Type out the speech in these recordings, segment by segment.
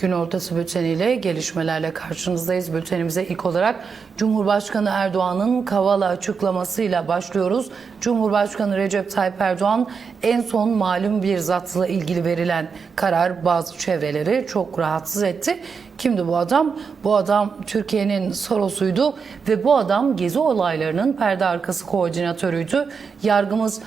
Gün ortası bülteniyle gelişmelerle karşınızdayız. Bültenimize ilk olarak Cumhurbaşkanı Erdoğan'ın Kavala açıklamasıyla başlıyoruz. Cumhurbaşkanı Recep Tayyip Erdoğan en son malum bir zatla ilgili verilen karar bazı çevreleri çok rahatsız etti. Kimdi bu adam? Bu adam Türkiye'nin Soros'uydu ve bu adam gezi olaylarının perde arkası koordinatörüydü. Yargımız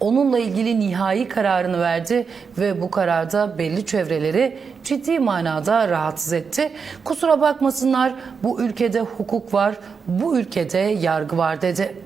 onunla ilgili nihai kararını verdi ve bu kararda belli çevreleri ciddi manada rahatsız etti. Kusura bakmasınlar bu ülkede hukuk var, bu ülkede yargı var dedi.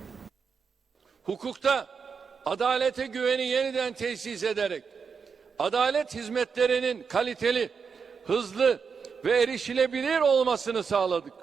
Hukukta adalete güveni yeniden tesis ederek adalet hizmetlerinin kaliteli, hızlı ve erişilebilir olmasını sağladık.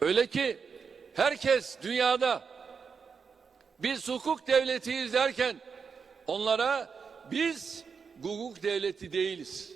Öyle ki herkes dünyada biz hukuk devletiyiz derken onlara biz hukuk devleti değiliz.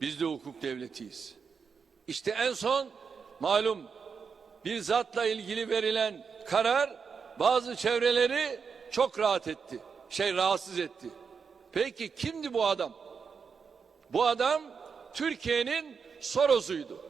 Biz de hukuk devletiyiz. İşte en son malum bir zatla ilgili verilen karar bazı çevreleri çok rahat etti. Şey rahatsız etti. Peki kimdi bu adam? Bu adam Türkiye'nin Soros'uydu.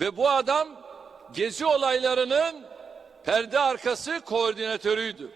Ve bu adam gezi olaylarının perde arkası koordinatörüydü.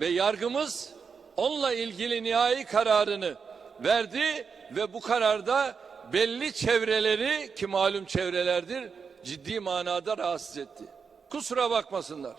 Ve yargımız onunla ilgili nihai kararını verdi ve bu kararda belli çevreleri ki malum çevrelerdir ciddi manada rahatsız etti. Kusura bakmasınlar.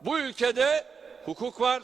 Bu ülkede hukuk var.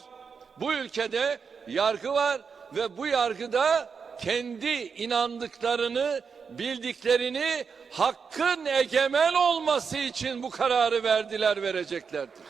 Bu ülkede yargı var ve bu yargıda kendi inandıklarını, bildiklerini hakkın egemen olması için bu kararı verdiler, vereceklerdir.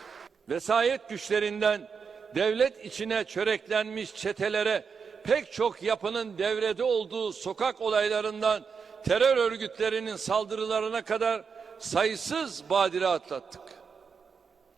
Vesayet güçlerinden devlet içine çöreklenmiş çetelere pek çok yapının devrede olduğu sokak olaylarından terör örgütlerinin saldırılarına kadar sayısız badire atlattık.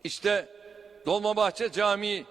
İşte Dolmabahçe Camii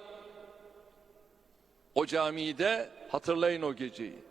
o camide hatırlayın o geceyi.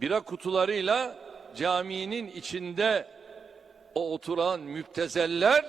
Bira kutularıyla caminin içinde o oturan müptezeller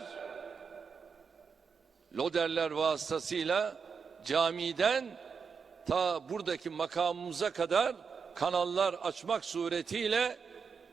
loderler vasıtasıyla camiden ta buradaki makamımıza kadar kanallar açmak suretiyle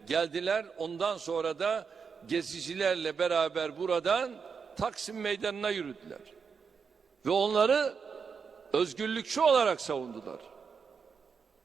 geldiler. Ondan sonra da gezicilerle beraber buradan Taksim Meydanı'na yürüdüler. Ve onları özgürlükçü olarak savundular.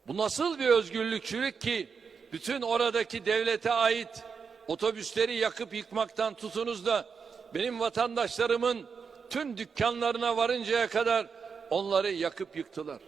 Bu nasıl bir özgürlükçülük ki bütün oradaki devlete ait otobüsleri yakıp yıkmaktan tutunuz da benim vatandaşlarımın tüm dükkanlarına varıncaya kadar onları yakıp yıktılar.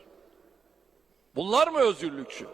Bunlar mı özgürlükçü?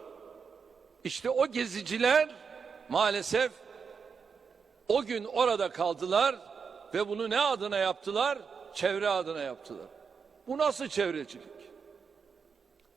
İşte o geziciler maalesef o gün orada kaldılar ve bunu ne adına yaptılar? Çevre adına yaptılar. Bu nasıl çevrecilik?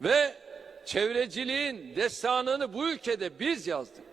Ve çevreciliğin destanını bu ülkede biz yazdık.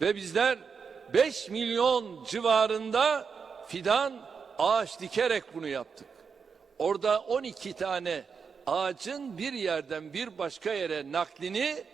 Ve bizler 5 milyon civarında fidan ağaç dikerek bunu yaptık. Orada 12 tane ağacın bir yerden bir başka yere naklini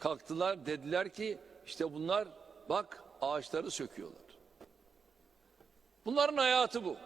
kalktılar dediler ki işte bunlar bak ağaçları söküyorlar. Bunların hayatı bu.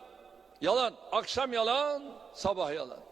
Yalan, akşam yalan, sabah yalan.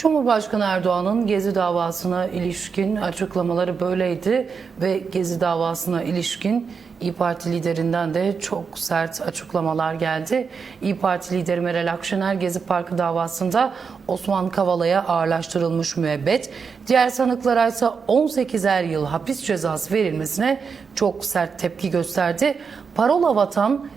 Cumhurbaşkanı Erdoğan'ın Gezi davasına ilişkin açıklamaları böyleydi ve Gezi davasına ilişkin İyi Parti liderinden de çok sert açıklamalar geldi. İyi Parti lideri Meral Akşener Gezi Parkı davasında Osman Kavala'ya ağırlaştırılmış müebbet, diğer sanıklara ise 18'er yıl hapis cezası verilmesine çok sert tepki gösterdi. Parola vatan,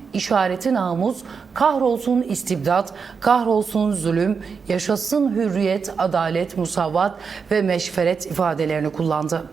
işareti namus, kahrolsun istibdat, kahrolsun zulüm, yaşasın hürriyet, adalet, musavvat ve meşveret ifadelerini kullandı.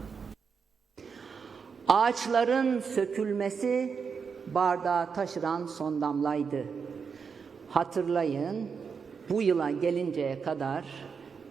Ağaçların sökülmesi bardağı taşıran son damlaydı. Hatırlayın bu yıla gelinceye kadar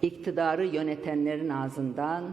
iktidarı yönetenlerin ağzından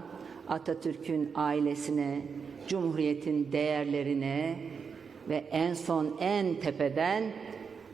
Atatürk'ün ailesine, Cumhuriyet'in değerlerine ve en son en tepeden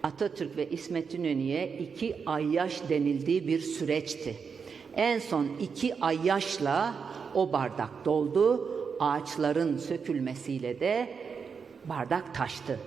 Atatürk ve İsmet İnönü'ye iki ayyaş denildiği bir süreçti. En son iki ayyaşla o bardak doldu ağaçların sökülmesiyle de bardak taştı.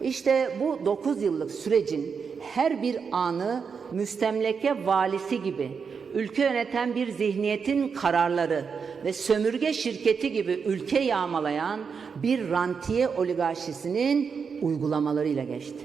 İşte bu 9 yıllık sürecin her bir anı müstemleke valisi gibi ülke yöneten bir zihniyetin kararları ve sömürge şirketi gibi ülke yağmalayan bir rantiye oligarşisinin uygulamalarıyla geçti.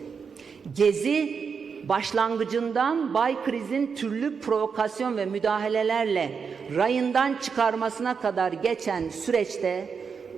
Gezi başlangıcından Bay Kriz'in türlü provokasyon ve müdahalelerle rayından çıkarmasına kadar geçen süreçte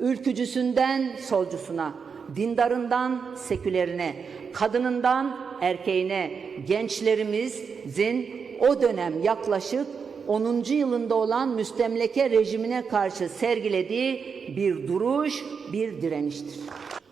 ülkücüsünden solcusuna, dindarından sekülerine, kadınından erkeğine gençlerimizin o dönem yaklaşık 10. yılında olan müstemleke rejimine karşı sergilediği bir duruş, bir direniştir.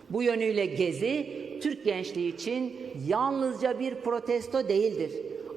Bu yönüyle Gezi, Türk gençliği için yalnızca bir protesto değildir.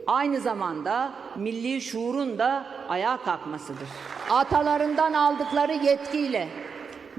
Aynı zamanda milli şuurun da ayağa kalkmasıdır. Atalarından aldıkları yetkiyle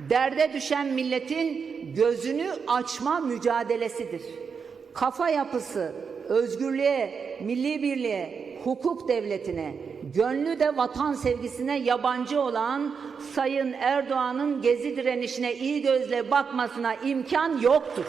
derde düşen milletin gözünü açma mücadelesidir. Kafa yapısı özgürlüğe, milli birliğe, hukuk devletine, gönlü de vatan sevgisine yabancı olan Sayın Erdoğan'ın gezi direnişine iyi gözle bakmasına imkan yoktur.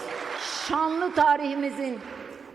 Şanlı tarihimizin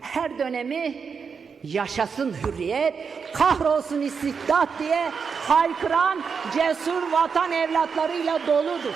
her dönemi yaşasın hürriyet, kahrolsun istibdat diye haykıran cesur vatan evlatlarıyla doludur.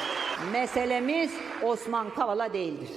Meselemiz Osman Kavala değildir.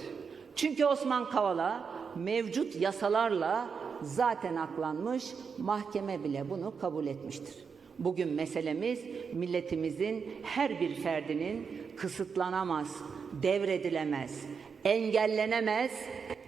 Çünkü Osman Kavala mevcut yasalarla zaten aklanmış, mahkeme bile bunu kabul etmiştir. Bugün meselemiz milletimizin her bir ferdinin kısıtlanamaz, devredilemez, engellenemez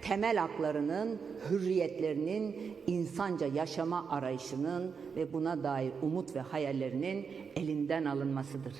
temel haklarının, hürriyetlerinin, insanca yaşama arayışının ve buna dair umut ve hayallerinin elinden alınmasıdır.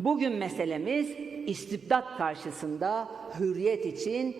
Bugün meselemiz istibdat karşısında hürriyet için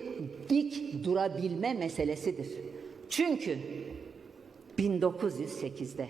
dik durabilme meselesidir. Çünkü 1908'de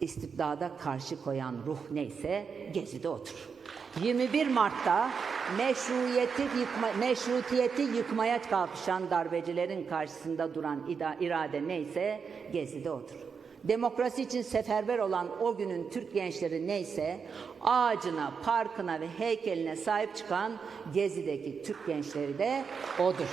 istibdada karşı koyan ruh neyse gezide otur. 21 Mart'ta meşruiyeti, yıkma, meşrutiyeti yıkmaya kalkışan darbecilerin karşısında duran ida, irade neyse gezide otur. Demokrasi için seferber olan o günün Türk gençleri neyse ağacına, parkına ve heykeline sahip çıkan Gezi'deki Türk gençleri de odur.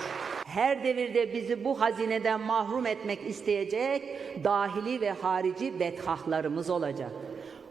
Her devirde bizi bu hazineden mahrum etmek isteyecek dahili ve harici bedhahlarımız olacak.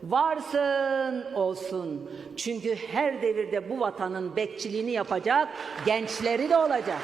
Varsın olsun. Çünkü her devirde bu vatanın bekçiliğini yapacak gençleri de olacak.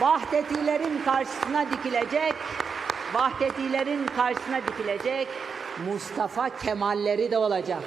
Vahdetilerin karşısına dikilecek, Vahdetilerin karşısına dikilecek Mustafa Kemalleri de olacak.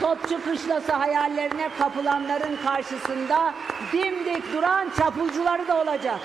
Topçu kışlası hayallerine kapılanların karşısında dimdik duran çapulcuları da olacak.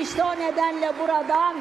İşte o nedenle buradan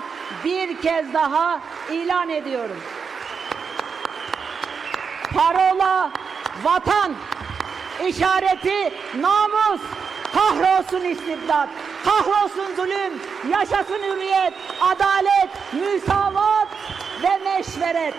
bir kez daha ilan ediyorum. Parola vatan, işareti namus, kahrolsun istibdat, kahrolsun zulüm, yaşasın hürriyet, adalet, müsavat ve meşveret.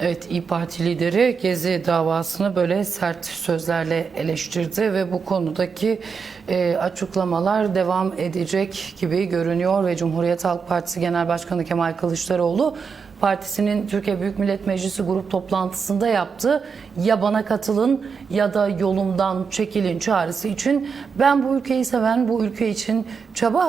Evet İyi Parti lideri Gezi davasını böyle sert sözlerle eleştirdi ve bu konudaki e, açıklamalar devam edecek gibi görünüyor ve Cumhuriyet Halk Partisi Genel Başkanı Kemal Kılıçdaroğlu partisinin Türkiye Büyük Millet Meclisi grup toplantısında yaptı. Ya bana katılın ya da yolumdan çekilin çağrısı için ben bu ülkeyi seven, bu ülke için çaba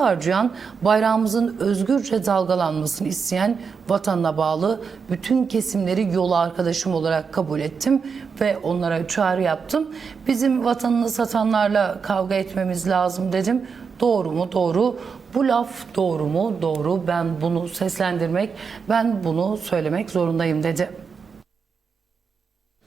harcayan, bayrağımızın özgürce dalgalanmasını isteyen vatanına bağlı bütün kesimleri yol arkadaşım olarak kabul ettim ve onlara çağrı yaptım. Bizim vatanını satanlarla kavga etmemiz lazım dedim. Doğru mu? Doğru. Bu laf doğru mu? Doğru. Ben bunu seslendirmek, ben bunu söylemek zorundayım dedi.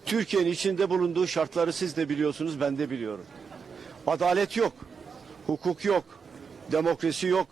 Türkiye'nin içinde bulunduğu şartları siz de biliyorsunuz, ben de biliyorum. Adalet yok, hukuk yok, demokrasi yok,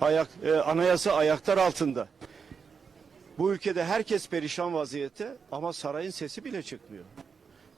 ayak, e, anayasa ayaklar altında. Bu ülkede herkes perişan vaziyette ama sarayın sesi bile çıkmıyor.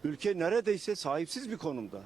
Ülke neredeyse sahipsiz bir konumda.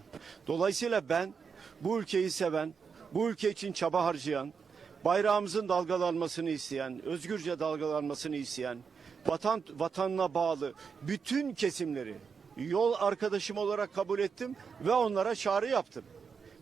Dolayısıyla ben bu ülkeyi seven, bu ülke için çaba harcayan, bayrağımızın dalgalanmasını isteyen, özgürce dalgalanmasını isteyen, vatan vatanına bağlı bütün kesimleri yol arkadaşım olarak kabul ettim ve onlara çağrı yaptım.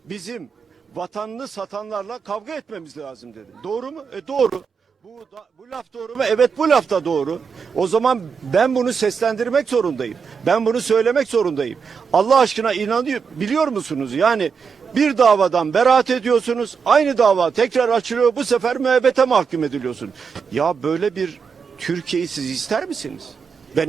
Bizim vatanını satanlarla kavga etmemiz lazım dedi. Doğru mu? E doğru. Bu, da, bu laf doğru mu? Evet bu laf da doğru. O zaman ben bunu seslendirmek zorundayım. Ben bunu söylemek zorundayım. Allah aşkına inanıyor biliyor musunuz? Yani bir davadan beraat ediyorsunuz. Aynı dava tekrar açılıyor. Bu sefer müebbete mahkum ediliyorsun. Ya böyle bir Türkiye'yi siz ister misiniz? Ben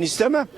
istemem.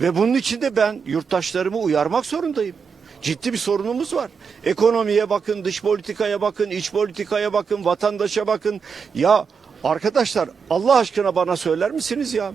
Ve bunun için de ben yurttaşlarımı uyarmak zorundayım. Ciddi bir sorunumuz var. Ekonomiye bakın, dış politikaya bakın, iç politikaya bakın, vatandaşa bakın. Ya arkadaşlar Allah aşkına bana söyler misiniz ya?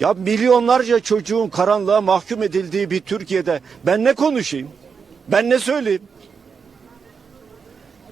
Ya milyonlarca çocuğun karanlığa mahkum edildiği bir Türkiye'de ben ne konuşayım? Ben ne söyleyeyim?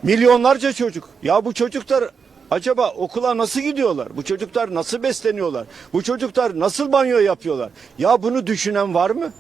Milyonlarca çocuk. Ya bu çocuklar acaba okula nasıl gidiyorlar? Bu çocuklar nasıl besleniyorlar? Bu çocuklar nasıl banyo yapıyorlar? Ya bunu düşünen var mı?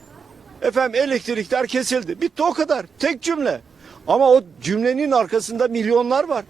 Efendim elektrikler kesildi. Bitti o kadar. Tek cümle. Ama o cümlenin arkasında milyonlar var.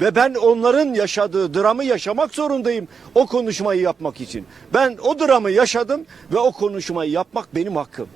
Ve ben onların yaşadığı dramı yaşamak zorundayım o konuşmayı yapmak için. Ben o dramı yaşadım ve o konuşmayı yapmak benim hakkım.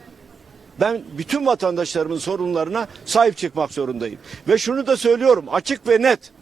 Ben bütün vatandaşlarımın sorunlarına sahip çıkmak zorundayım. Ve şunu da söylüyorum açık ve net.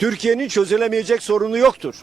Türkiye'nin çözülemeyecek sorunu yoktur.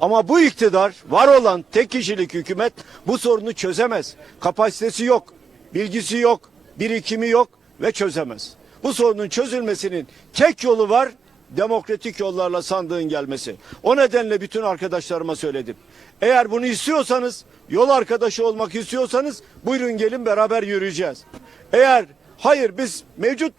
Ama bu iktidar var olan tek kişilik hükümet bu sorunu çözemez. Kapasitesi yok, bilgisi yok, birikimi yok ve çözemez. Bu sorunun çözülmesinin tek yolu var demokratik yollarla sandığın gelmesi. O nedenle bütün arkadaşlarıma söyledim. Eğer bunu istiyorsanız, yol arkadaşı olmak istiyorsanız buyurun gelin beraber yürüyeceğiz. Eğer hayır biz mevcut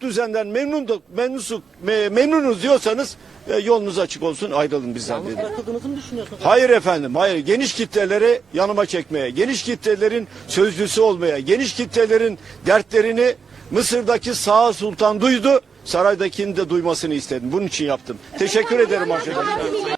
düzenden memnunduk, memnusuk, me- memnunuz diyorsanız e, yolunuz açık olsun ayrılın bizden dedim. Bırakıldığınızı mı düşünüyorsunuz? Hayır efendim, hayır. Geniş kitleleri yanıma çekmeye, geniş kitlelerin sözcüsü olmaya, geniş kitlelerin dertlerini Mısır'daki Sağ Sultan duydu, saraydakinin de duymasını istedim. Bunun için yaptım. Teşekkür ederim arkadaşlar.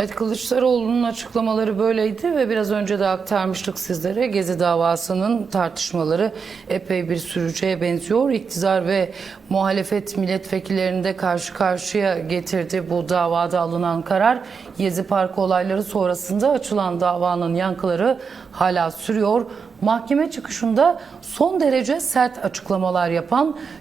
Evet Kılıçdaroğlu'nun açıklamaları böyleydi ve biraz önce de aktarmıştık sizlere. Gezi davasının tartışmaları epey bir sürücüye benziyor. İktidar ve muhalefet milletvekillerini de karşı karşıya getirdi bu davada alınan karar. Gezi Parkı olayları sonrasında açılan davanın yankıları hala sürüyor. Mahkeme çıkışında son derece sert açıklamalar yapan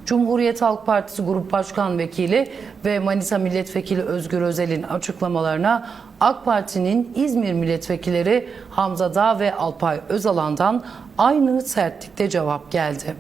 Cumhuriyet Halk Partisi Grup Başkan Vekili ve Manisa Milletvekili Özgür Özel'in açıklamalarına AK Parti'nin İzmir milletvekilleri Hamza Dağ ve Alpay Özalan'dan aynı sertlikte cevap geldi.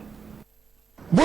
bu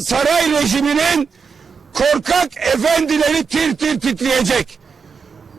saray rejiminin korkak efendileri tir tir titreyecek.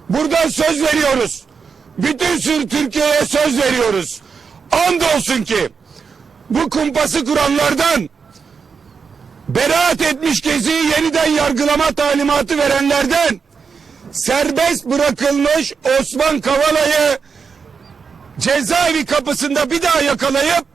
Buradan söz veriyoruz. Bütün Türkiye'ye söz veriyoruz. Andolsun ki bu kumpası kuranlardan beraat etmiş geziyi yeniden yargılama talimatı verenlerden serbest bırakılmış Osman Kavala'yı cezaevi kapısında bir daha yakalayıp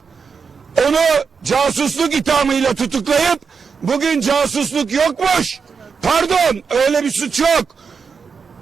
onu casusluk ithamıyla tutuklayıp bugün casusluk yokmuş. Pardon öyle bir suç yok.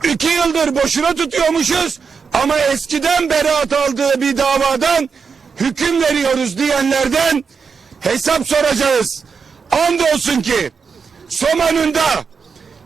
İki yıldır boşuna tutuyormuşuz ama eskiden beraat aldığı bir davadan hüküm veriyoruz diyenlerden hesap soracağız. Andolsun ki Soma'nın da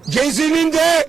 Gezi'nin de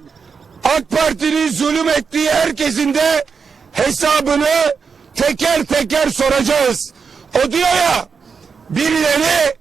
AK Parti'nin zulüm ettiği herkesin de hesabını teker teker soracağız. O diyor ya birileri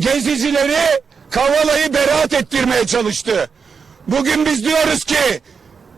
gezicileri Kavala'yı beraat ettirmeye çalıştı. Bugün biz diyoruz ki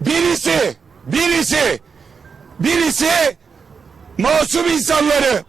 birisi, birisi, birisi masum insanları,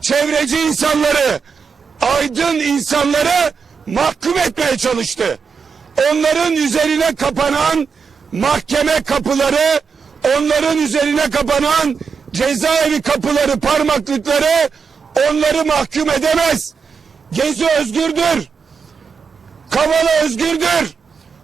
çevreci insanları, aydın insanları mahkum etmeye çalıştı. Onların üzerine kapanan mahkeme kapıları, onların üzerine kapanan cezaevi kapıları, parmaklıkları onları mahkum edemez. Gezi özgürdür. Kavala özgürdür.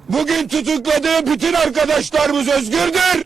Bugün tutukladığı bütün arkadaşlarımız özgürdür.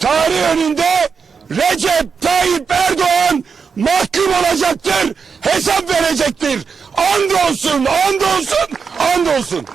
Tarih önünde Recep Tayyip Erdoğan mahkum olacaktır. Hesap verecektir. Andolsun, andolsun, andolsun.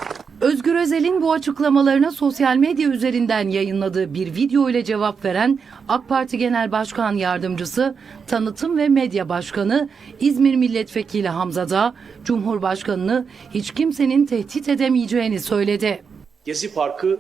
Özgür Özel'in bu açıklamalarına sosyal medya üzerinden yayınladığı bir video ile cevap veren AK Parti Genel Başkan Yardımcısı, Tanıtım ve Medya Başkanı İzmir Milletvekili Hamza Dağ, Cumhurbaşkanını hiç kimsenin tehdit edemeyeceğini söyledi. Gezi Parkı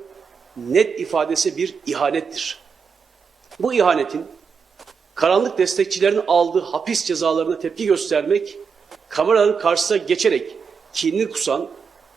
net ifadesi bir ihanettir. Bu ihanetin karanlık destekçilerin aldığı hapis cezalarına tepki göstermek, kameraların karşısına geçerek kinini kusan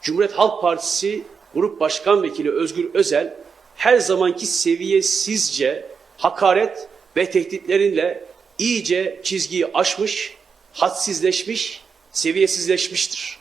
Cumhuriyet Halk Partisi Grup Başkan Vekili Özgür Özel her zamanki seviyesizce hakaret ve tehditlerinle iyice çizgiyi aşmış, hadsizleşmiş, seviyesizleşmiştir.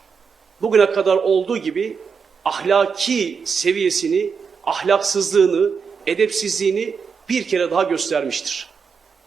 Bugüne kadar olduğu gibi ahlaki seviyesini, ahlaksızlığını, edepsizliğini bir kere daha göstermiştir.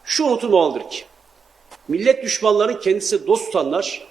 şu unutulmamalıdır ki millet düşmanlarının kendisi dost tutanlar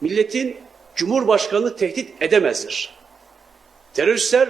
milletin cumhurbaşkanını tehdit edemezler. Teröristler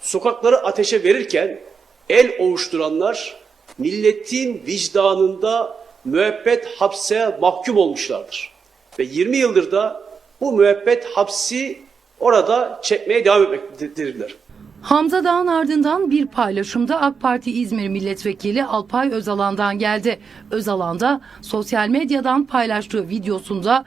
sokakları ateşe verirken el ovuşturanlar milletin vicdanında müebbet hapse mahkum olmuşlardır. Ve 20 yıldır da bu müebbet hapsi orada çekmeye devam etmektedirler. Hamza Dağ'ın ardından bir paylaşımda AK Parti İzmir Milletvekili Alpay Özalan'dan geldi. Özalan da sosyal medyadan paylaştığı videosunda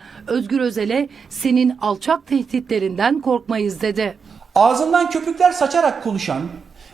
Özgür Özel'e senin alçak tehditlerinden korkmayız dedi. ağzından köpükler saçarak konuşan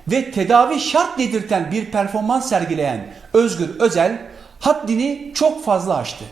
ve tedavi şart dedirten bir performans sergileyen Özgür Özel haddini çok fazla aştı.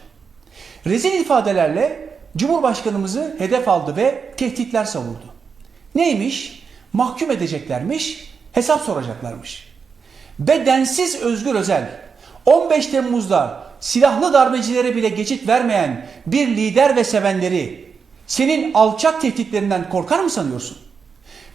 Rezil ifadelerle Cumhurbaşkanımızı hedef aldı ve tehditler savurdu. Neymiş? Mahkum edeceklermiş, hesap soracaklarmış. Bedensiz Özgür Özel 15 Temmuz'da silahlı darbecilere bile geçit vermeyen bir lider ve sevenleri senin alçak tehditlerinden korkar mı sanıyorsun?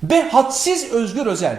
Be hadsiz Özgür Özel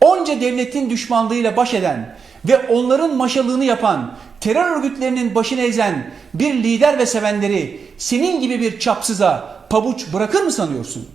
onca devletin düşmanlığıyla baş eden ve onların maşalığını yapan terör örgütlerinin başını ezen bir lider ve sevenleri senin gibi bir çapsıza pabuç bırakır mı sanıyorsun?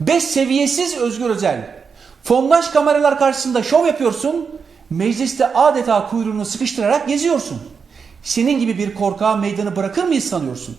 Be seviyesiz Özgür Özel fondaş kameralar karşısında şov yapıyorsun mecliste adeta kuyruğunu sıkıştırarak geziyorsun. Senin gibi bir korkağa meydanı bırakır mıyız sanıyorsun?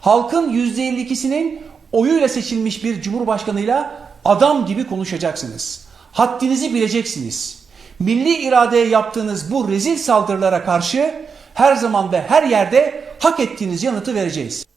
Halkın %52'sinin oyuyla seçilmiş bir cumhurbaşkanıyla adam gibi konuşacaksınız. Haddinizi bileceksiniz. Milli iradeye yaptığınız bu rezil saldırılara karşı her zaman ve her yerde hak ettiğiniz yanıtı vereceğiz.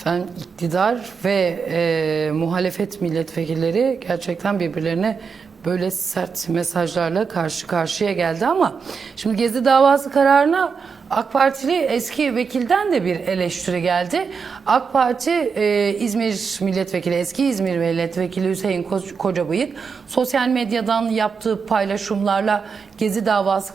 Efendim iktidar ve e, muhalefet milletvekilleri gerçekten birbirlerine böyle sert mesajlarla karşı karşıya geldi ama şimdi Gezi davası kararına AK Partili eski vekilden de bir eleştiri geldi. AK Parti e, İzmir milletvekili, eski İzmir milletvekili Hüseyin Ko- Kocabıyık sosyal medyadan yaptığı paylaşımlarla Gezi davası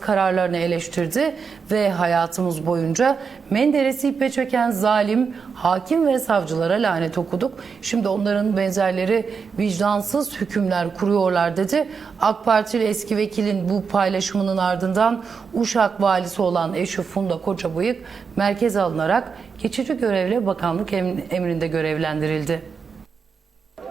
kararlarını eleştirdi ve hayatımız boyunca Menderes'i ipe çeken zalim hakim ve savcılara lanet okuduk. Şimdi onların benzerleri vicdansız hükümler kuruyorlar dedi. AK Partili eski vekilin bu paylaşımının ardından Uşak valisi olan eşi Funda Kocabıyık merkeze alınarak geçici görevle bakanlık em- emrinde görevlendirildi.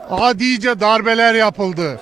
adice darbeler yapıldı.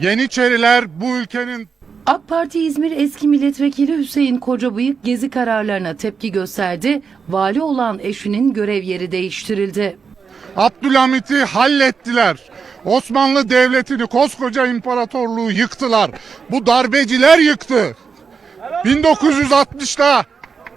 Yeniçeriler bu ülkenin AK Parti İzmir eski milletvekili Hüseyin Kocabıyık gezi kararlarına tepki gösterdi. Vali olan eşinin görev yeri değiştirildi. Abdülhamit'i hallettiler. Osmanlı Devleti'ni, koskoca imparatorluğu yıktılar. Bu darbeciler yıktı. 1960'da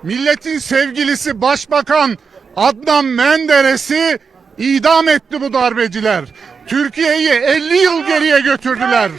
milletin sevgilisi Başbakan Adnan Menderes'i idam etti bu darbeciler. Türkiye'yi 50 yıl geriye götürdüler.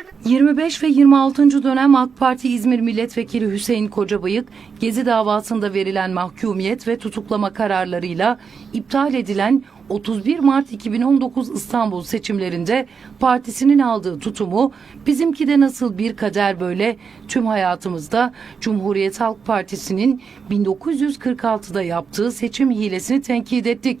25 ve 26. dönem AK Parti İzmir Milletvekili Hüseyin Kocabıyık, Gezi davasında verilen mahkumiyet ve tutuklama kararlarıyla iptal edilen 31 Mart 2019 İstanbul seçimlerinde partisinin aldığı tutumu bizimki de nasıl bir kader böyle tüm hayatımızda Cumhuriyet Halk Partisi'nin 1946'da yaptığı seçim hilesini tenkit ettik.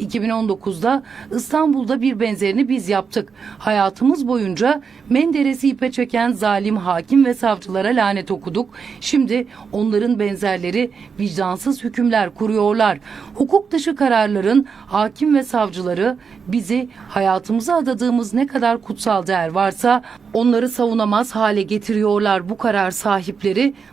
2019'da İstanbul'da bir benzerini biz yaptık. Hayatımız boyunca Menderes'i ipe çeken zalim hakim ve savcılara lanet okuduk. Şimdi onların benzerleri vicdansız hükümler kuruyorlar. Hukuk dışı kararların hakim ve savcıları bizi hayatımıza adadığımız ne kadar kutsal değer varsa onları savunamaz hale getiriyorlar. Bu karar sahipleri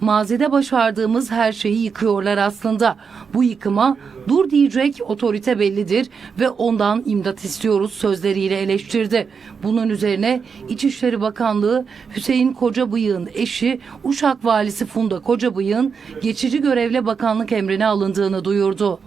mazide başardığımız her şeyi yıkıyorlar aslında. Bu yıkıma dur diyecek otorite bellidir ve ondan imdat istiyoruz sözleriyle eleştirdi. Bunun üzerine İçişleri Bakanlığı Hüseyin Kocabıyık'ın eşi Uşak Valisi Funda Kocabıyık'ın geçici görevle bakanlık emrine alındığını duyurdu.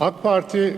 AK Parti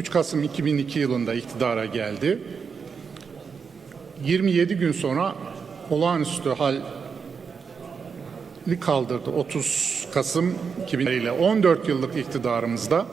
3 Kasım 2002 yılında iktidara geldi. 27 gün sonra olağanüstü hal kaldırdı 30 Kasım 2000 ile 14 yıllık iktidarımızda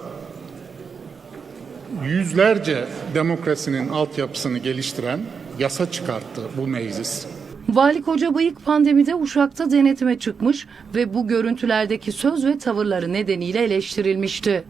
yüzlerce demokrasinin altyapısını geliştiren yasa çıkarttı bu meclis. Vali Kocabıyık pandemide Uşak'ta denetime çıkmış ve bu görüntülerdeki söz ve tavırları nedeniyle eleştirilmişti.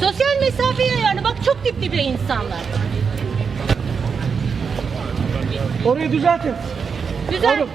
Sosyal mesafeyi ayarla. Bak çok dip dibe insanlar. Orayı düzeltin. Güzel.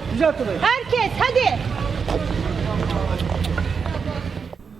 Herkes hadi.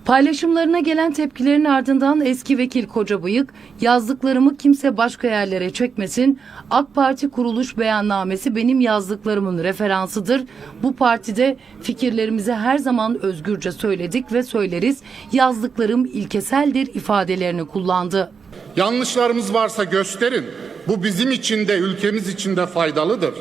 Paylaşımlarına gelen tepkilerin ardından eski vekil Koca Bıyık, yazdıklarımı kimse başka yerlere çekmesin, AK Parti kuruluş beyannamesi benim yazdıklarımın referansıdır. Bu partide fikirlerimizi her zaman özgürce söyledik ve söyleriz, yazdıklarım ilkeseldir ifadelerini kullandı. Yanlışlarımız varsa gösterin. Bu bizim için de ülkemiz için de faydalıdır.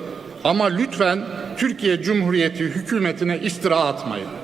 Ama lütfen Türkiye Cumhuriyeti hükümetine iftira atmayın.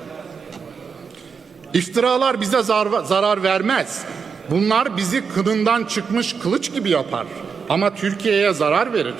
İftiralar bize zar- zarar vermez. Bunlar bizi kınından çıkmış kılıç gibi yapar. Ama Türkiye'ye zarar verir.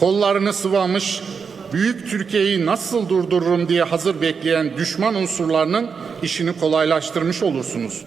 Kollarını sıvamış, büyük Türkiye'yi nasıl durdururum diye hazır bekleyen düşman unsurlarının işini kolaylaştırmış olursunuz.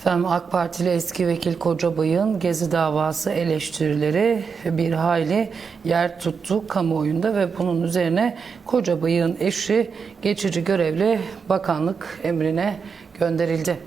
Efendim AK Partili eski vekil Koca Bıyık'ın Gezi davası eleştirileri bir hayli yer tuttu kamuoyunda ve bunun üzerine Koca Bıyık'ın eşi geçici görevli bakanlık emrine gönderildi.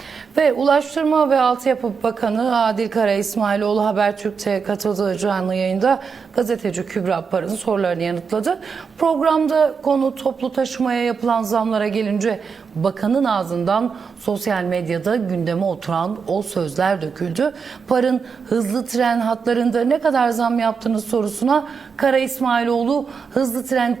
Ve Ulaştırma ve Altyapı Bakanı Adil Kara İsmailoğlu Habertürk'te katıldığı canlı yayında gazeteci Kübra Par'ın sorularını yanıtladı. Programda konu toplu taşımaya yapılan zamlara gelince bakanın ağzından sosyal medyada gündeme oturan o sözler döküldü. Par'ın hızlı tren hatlarında ne kadar zam yaptınız sorusuna Kara İsmailoğlu hızlı tren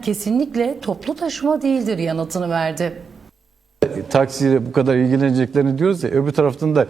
kesinlikle toplu taşıma değildir yanıtını verdi. Taksiyle bu kadar ilgileneceklerini diyoruz ya öbür taraftan da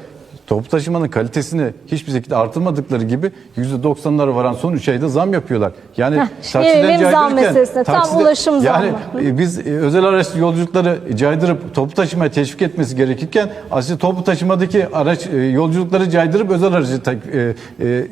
toplu taşımanın kalitesini hiçbir şekilde artırmadıkları gibi %90'lara varan son 3 ayda zam yapıyorlar. Yani Heh, gelelim zam meselesine. Tam ulaşım yani zammı. e, biz e, özel araç yolculukları caydırıp toplu taşımaya teşvik etmesi gerekirken aslında toplu taşımadaki araç e, yolculukları caydırıp özel aracı e, e,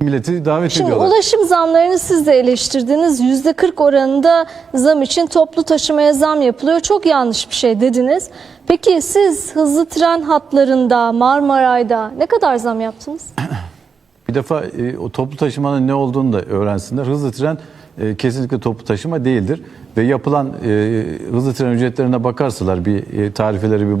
milleti davet Şimdi ediyorlar. ulaşım zamlarını siz de eleştirdiniz. %40 oranında zam için toplu taşımaya zam yapılıyor. Çok yanlış bir şey dediniz. Peki siz hızlı tren hatlarında, Marmaray'da ne kadar zam yaptınız? Bir defa e, o toplu taşımanın ne olduğunu da öğrensinler. Hızlı tren e, kesinlikle toplu taşıma değildir. Ve yapılan e, hızlı tren ücretlerine bakarsalar, bir e, tarifeleri bir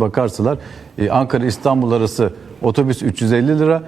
bakarsalar e, Ankara İstanbul arası otobüs 350 lira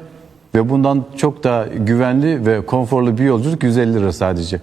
ve bundan çok daha güvenli ve konforlu bir yolculuk 150 lira sadece.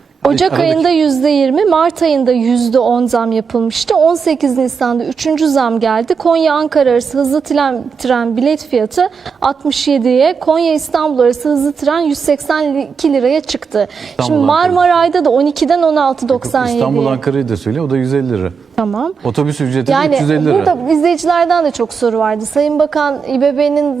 Ocak Aradaki- ayında %20, Mart ayında %10 zam yapılmıştı. 18 Nisan'da 3. zam geldi. Konya-Ankara arası hızlı tren, tren bilet fiyatı 67'ye, Konya-İstanbul arası hızlı tren 182 liraya çıktı. Şimdi İstanbul-Ankara. Marmaray'da da 12'den 16.97'ye. İstanbul Ankara'yı da söylüyor o da 150 lira. Tamam. Otobüs ücreti Yani 350 lira. burada izleyicilerden de çok soru vardı. Sayın Bakan İBB'nin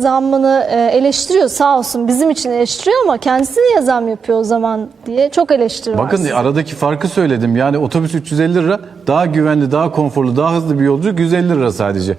zammını e, eleştiriyor sağ olsun bizim için eleştiriyor ama kendisi niye zam yapıyor o zaman diye çok eleştiri var. Bakın aradaki farkı söyledim. Yani otobüs 350 lira, daha güvenli, daha konforlu, daha hızlı bir yolculuk 150 lira sadece.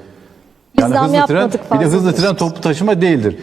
Biz zam hızlı tren, yapmadık bir de hızlı tren toplu taşıma değildir.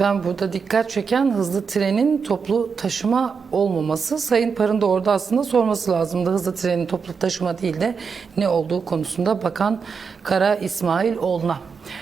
Efendim burada dikkat çeken hızlı trenin toplu taşıma olmaması. Sayın Par'ın da orada aslında sorması lazımdı. Hızlı trenin toplu taşıma değil de ne olduğu konusunda Bakan Kara İsmailoğlu'na.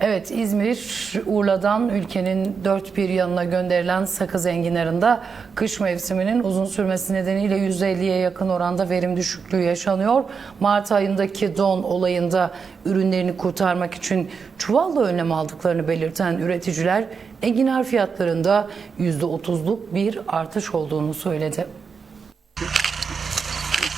Evet İzmir, Urla'dan ülkenin dört bir yanına gönderilen sakız enginarında kış mevsiminin uzun sürmesi nedeniyle %50'ye yakın oranda verim düşüklüğü yaşanıyor. Mart ayındaki don olayında ürünlerini kurtarmak için çuvalla önlem aldıklarını belirten üreticiler enginar fiyatlarında %30'luk bir artış olduğunu söyledi.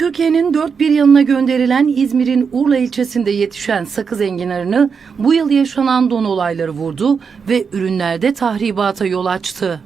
Türkiye'nin dört bir yanına gönderilen İzmir'in Urla ilçesinde yetişen sakız enginarını bu yıl yaşanan don olayları vurdu ve ürünlerde tahribata yol açtı.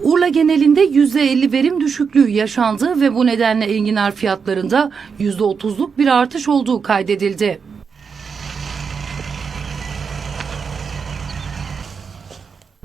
Urla genelinde %50 verim düşüklüğü yaşandı ve bu nedenle enginar fiyatlarında %30'luk bir artış olduğu kaydedildi.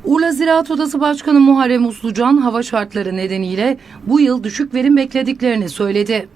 Urla Ziraat Odası Başkanı Muharrem Uslucan hava şartları nedeniyle bu yıl düşük verim beklediklerini söyledi.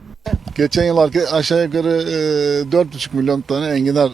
Geçen yıl aşağı yukarı e, 4,5 milyon tane enginar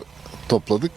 topladık.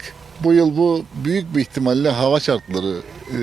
Bu yıl bu büyük bir ihtimalle hava şartları, e,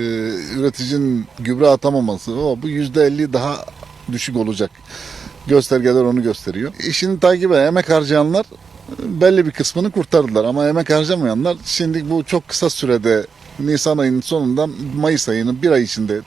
üreticinin gübre atamaması, o bu %50 daha düşük olacak. Göstergeler onu gösteriyor. İşini takip emek harcayanlar e, belli bir kısmını kurtardılar ama emek harcamayanlar şimdi bu çok kısa sürede Nisan ayının sonundan Mayıs ayının bir ay içinde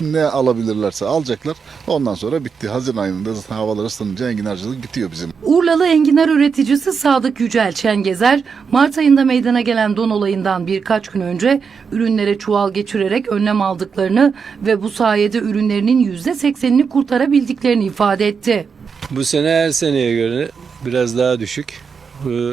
ne alabilirlerse alacaklar. Ondan sonra bitti. Haziran ayında zaten havalar ısınınca enginarcılık bitiyor bizim. Urlalı enginar üreticisi Sadık Yücel Çengezer, Mart ayında meydana gelen don olayından birkaç gün önce ürünlere çuval geçirerek önlem aldıklarını ve bu sayede ürünlerinin %80'ini kurtarabildiklerini ifade etti. Bu sene her seneye göre biraz daha düşük.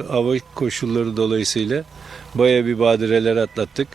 Hava koşulları dolayısıyla baya bir badireler atlattık.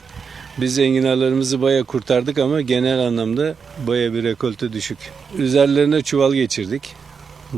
Biz enginarlarımızı baya kurtardık ama genel anlamda baya bir rekolte düşük. Üzerlerine çuval geçirdik.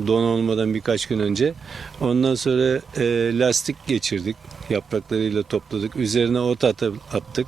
Don olmadan birkaç gün önce. Ondan sonra e, lastik geçirdik. Yapraklarıyla topladık. Üzerine ot attık.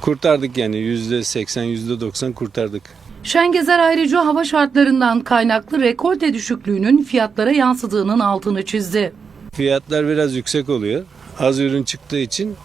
Kurtardık yani %80, %90 kurtardık. Şengezer ayrıca hava şartlarından kaynaklı rekolte düşüklüğünün fiyatlara yansıdığının altını çizdi. Fiyatlar biraz yüksek oluyor. Az ürün çıktığı için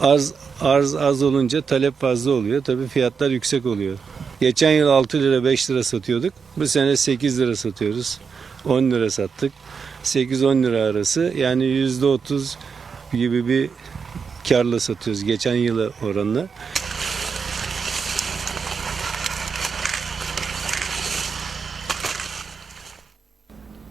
arz arz az olunca talep fazla oluyor. Tabii fiyatlar yüksek oluyor. Geçen yıl 6 lira 5 lira satıyorduk. Bu sene 8 lira satıyoruz. 10 lira sattık. 8-10 lira arası yani %30 gibi bir karla satıyoruz geçen yıla oranla.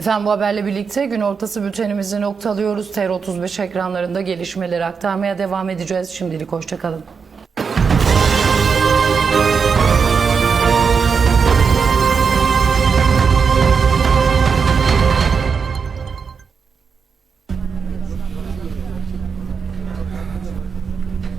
Efendim bu haberle birlikte gün ortası bültenimizi noktalıyoruz. TR35 ekranlarında gelişmeleri aktarmaya devam edeceğiz. Şimdilik hoşçakalın.